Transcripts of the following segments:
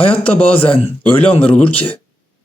Hayatta bazen öyle anlar olur ki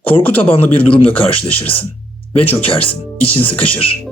korku tabanlı bir durumla karşılaşırsın ve çökersin. İçin sıkışır.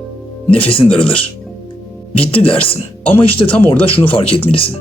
Nefesin daralır. Bitti dersin. Ama işte tam orada şunu fark etmelisin.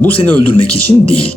Bu seni öldürmek için değil.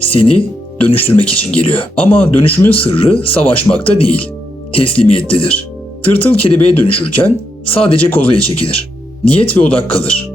Seni dönüştürmek için geliyor. Ama dönüşümün sırrı savaşmakta değil. Teslimiyettedir. Tırtıl kelebeğe dönüşürken sadece kozaya çekilir. Niyet ve odak kalır.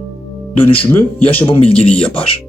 Dönüşümü yaşamın bilgeliği yapar.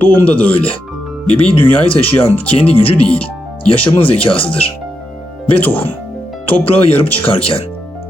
Doğumda da öyle. Bebeği dünyaya taşıyan kendi gücü değil, yaşamın zekasıdır. Ve tohum, toprağı yarıp çıkarken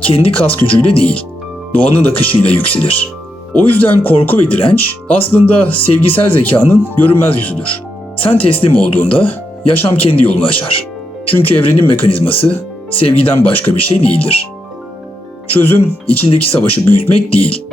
kendi kas gücüyle değil, doğanın akışıyla yükselir. O yüzden korku ve direnç aslında sevgisel zekanın görünmez yüzüdür. Sen teslim olduğunda yaşam kendi yolunu açar. Çünkü evrenin mekanizması sevgiden başka bir şey değildir. Çözüm içindeki savaşı büyütmek değil.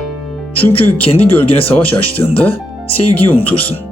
Çünkü kendi gölgene savaş açtığında sevgiyi unutursun.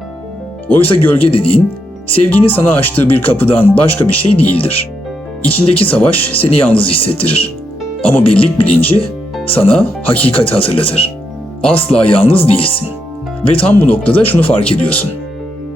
Oysa gölge dediğin sevgini sana açtığı bir kapıdan başka bir şey değildir. İçindeki savaş seni yalnız hissettirir. Ama birlik bilinci sana hakikati hatırlatır. Asla yalnız değilsin. Ve tam bu noktada şunu fark ediyorsun.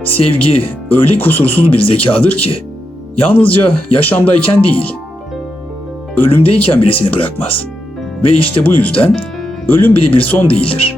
Sevgi öyle kusursuz bir zekadır ki yalnızca yaşamdayken değil, ölümdeyken bile seni bırakmaz. Ve işte bu yüzden ölüm bile bir son değildir.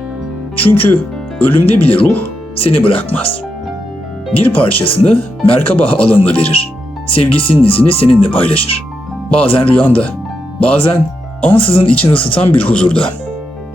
Çünkü ölümde bile ruh seni bırakmaz. Bir parçasını merkaba alanına verir. Sevgisinin izini seninle paylaşır. Bazen rüyanda, bazen ansızın için ısıtan bir huzurda.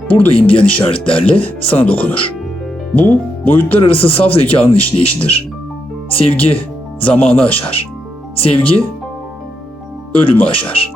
Buradayım diyen işaretlerle sana dokunur. Bu boyutlar arası saf zekanın işleyişidir. Sevgi zamanı aşar. Sevgi ölümü aşar.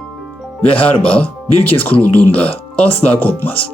Ve her bağ bir kez kurulduğunda asla kopmaz.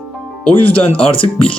O yüzden artık bil.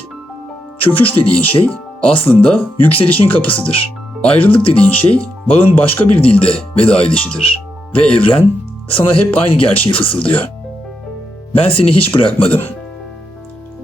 Çöküş dediğin şey aslında yükselişin kapısıdır. Ayrılık dediğin şey bağın başka bir dilde veda edişidir. Ve evren sana hep aynı gerçeği fısıldıyor. Ben seni hiç bırakmadım.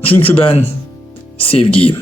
Çünkü ben sevgiyim.